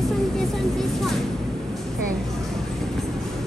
this one, this one, this one. Okay.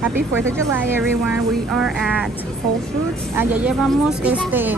Happy 4th of July, everyone. We are at Whole Foods. Allá llevamos We got este.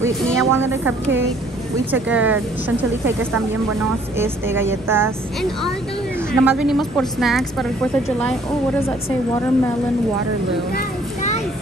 We, Mia wanted a cupcake. We took a chantilly cake, están bien buenos. Este, galletas. And all those are. Nomás venimos por snacks para el 4th of July. Oh, what does that say? Watermelon Waterloo. Guys, guys,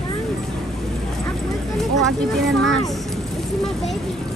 guys. Ah, Oh, aquí tienen más. Let's my babies.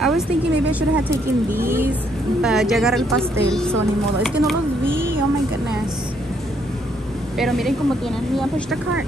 I was thinking maybe I should have taken these, but ya el pastel, so ni modo. Es que no los vi, oh my goodness. Pero miren cómo tienen, mira, push the cart.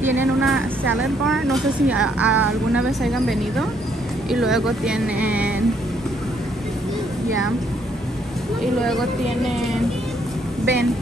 Tienen una salad bar, no sé si alguna vez hayan venido. Y luego tienen, ya. Y luego tienen, ven.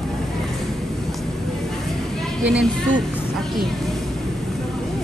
Tienen soups aquí.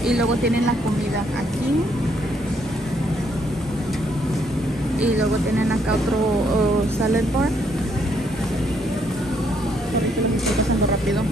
Y luego tienen la comida aquí. Y luego tienen acá otro oh, salad bar. Que los estoy pasando rápido.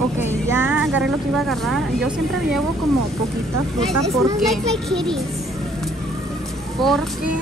Ok, ya agarré lo que iba a agarrar. Yo siempre llevo como poquita fruta porque, like my kitties. porque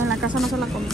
en la casa no se la come.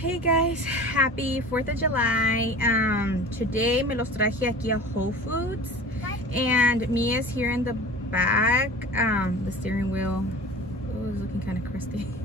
Hey guys, happy 4th of July. Um, today me los traje aquí a Whole Foods. And Mia's here in the back. Um, the steering wheel is looking kind of crusty.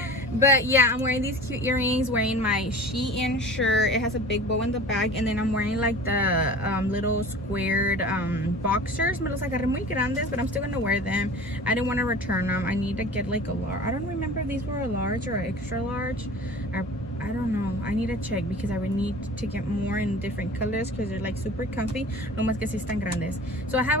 But yeah, I'm wearing these cute earrings, wearing my Shein shirt. It has a big bow in the back. And then I'm wearing like the um, little squared um, boxers. Me los agarré muy grandes, but I'm still going to wear them. I didn't want to return them. I need to get like a large. I don't remember if these were a large or extra large. I, I don't know. I need to check because I would need to get more in different colors because they're like super comfy. No más que si están grandes. So I have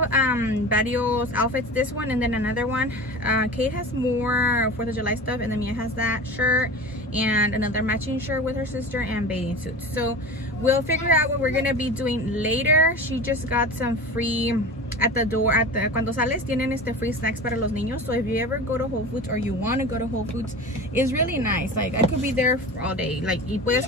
um varios outfits. This one and then another one. Uh, Kate has more 4th of July stuff and then Mia has that shirt and another matching shirt with her sister and bathing suits. So we'll figure out what we're gonna be doing later. She just got some free at the door at the cuando sales tienen este free snacks para los niños. So if you ever go to Whole Foods or you want to go to Whole Foods it's really nice. Like I could be there all day. Like y puedes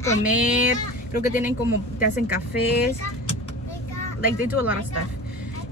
comer. Creo que tienen como te hacen cafés. Like they do a lot of stuff.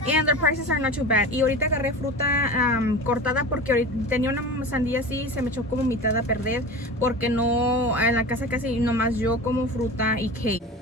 And their prices are not too bad. Y ahorita agarré fruta um, cortada porque tenía una sandía así se me echó como mitad a perder porque no en la casa casi nomás yo como fruta y cake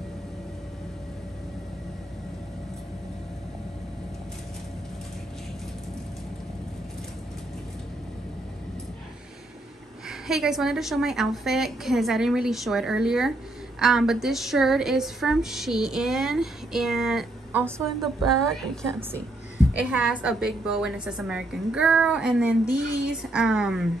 Hey guys, wanted to show my outfit because I didn't really show it earlier. Um, but this shirt is from Shein and also in the back, you can't see. It has a big bow and it says American Girl. And then these um,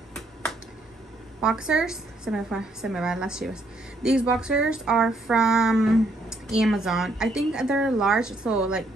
boxers, se me, fue, se me van las chivas. These boxers are from Amazon. I think they're large, so like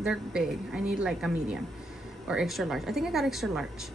they're big. I need like a medium or extra large. I think I got extra large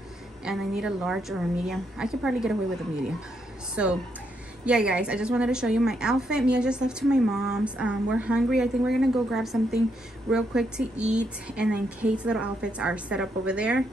and I need a large or a medium. I could probably get away with a medium. So yeah guys, I just wanted to show you my outfit. Mia just left to my mom's. Um, we're hungry. I think we're gonna go grab something real quick to eat. And then Kate's little outfits are set up over there.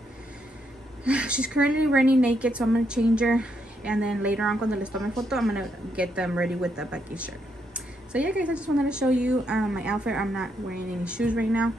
She's currently running naked, so I'm gonna change her. And then later on, cuando les tome foto, I'm gonna get them ready with the Becky shirt. So yeah guys, I just wanted to show you um, my outfit. I'm not wearing any shoes right now.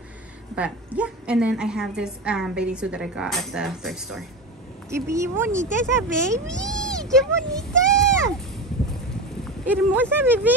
But yeah, and then I have this um, bathing suit that I got at the thrift store. ¡Qué bien bonita esa baby! ¡Qué bonita! ¡Hermosa bebé!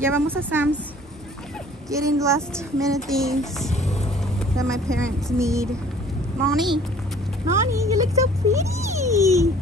Ya vamos a Sam's. Getting last minute things that my parents need. Mommy! Mommy, you look so pretty!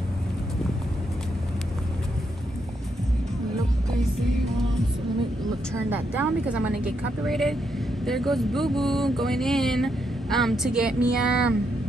Let me turn that down because I'm gonna get copyrighted. There goes Boo Boo going in um, to get me um,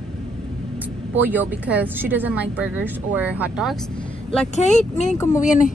pollo because she doesn't like burgers or hot dogs. La Kate, miren cómo viene.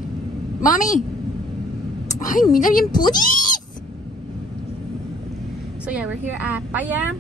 Mami. Ay, mira bien pudis. So yeah, we're here at Paya.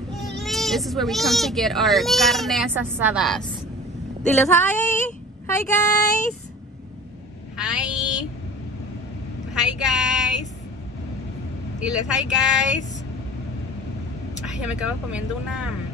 This is where we come to get our carnes asadas. Diles hi. Hi guys. Hi. Hi guys. Diles hi guys. Ay, ya me acabo comiendo una mm,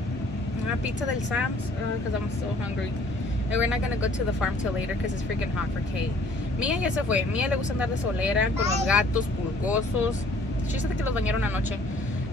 una pizza del Sam's because I'm so hungry. And we're not gonna go to the farm till later because it's freaking hot for Kate. Mia ya se fue. Mia le gusta andar de solera con los gatos pulgosos. She said que los bañaron anoche.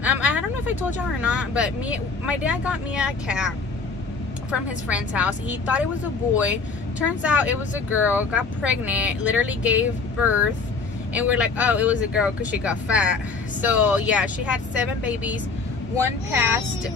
Um, I don't know if I told y'all or not, but me, my dad got Mia a cat from his friend's house. He thought it was a boy. Turns out it was a girl. Got pregnant. Literally gave birth. And we're like, oh, it was a girl because she got fat. So yeah, she had seven babies. One passed.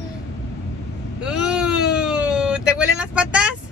Ooh, ¿te huelen las patas?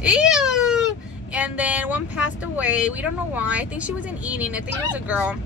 Ew. And then one passed away. We don't know why. I think she wasn't eating. I think it was a girl.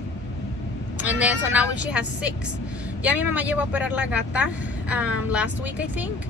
And then so now we she has six. Ya mi mamá llevó a operar la gata um, last week, I think.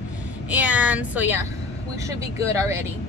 And so yeah, we should be good already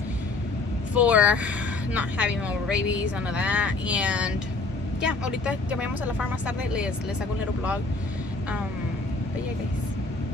for not having more babies, none of that. And yeah, ahorita que vayamos a la farm más tarde, les, les hago un little vlog. Um, but yeah, guys,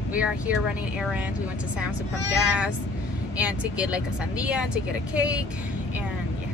we are here running errands. We went to Sam's to pump gas and to get like a sandia, to get a cake, and yeah.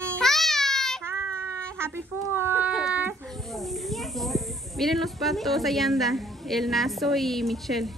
Hi! Hi! Happy four! Miren los patos, ahí anda. El Nazo y Michelle.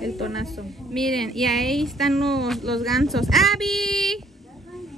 El tonazo. Miren, y ahí están los, los gansos. ¡Abby!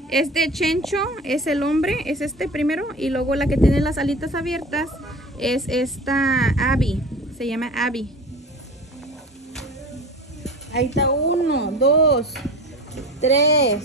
Este Chencho es el hombre, es este primero. Y luego la que tiene las alitas abiertas es esta Abby. Se llama Abby. Ahí está uno, dos, tres.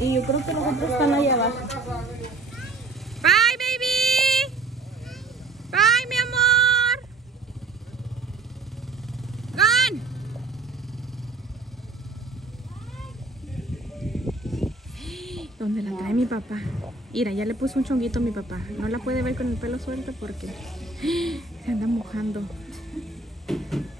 Y yo creo que los otros están ahí abajo. Bye, baby. Bye, mi amor. Gone. ¿Dónde la trae mi papá? Mira, ya le puso un chonguito a mi papá. No la puede ver con el pelo suelto porque se anda mojando.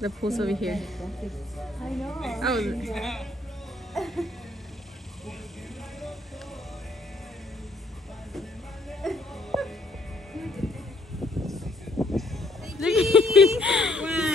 The pool's over here. Oh.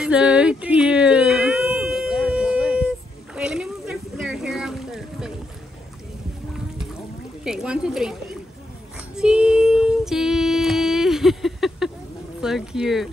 so cute. Wait, let me move their, their hair out of their face. Okay, one, two, three. Cheese. So cute.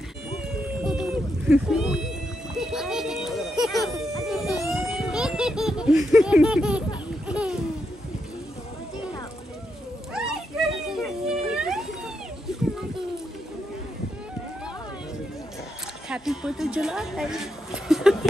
Happy 4th of July.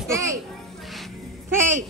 Hey. Hey.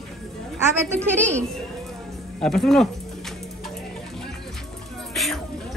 A ver tu kitty. Ah, préstamelo.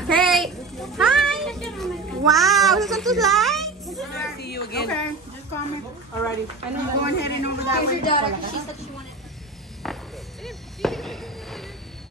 Hey. Hi. Wow, son tus lights? See you again. Okay, just call me. Alrighty. I'm going ahead and over that way.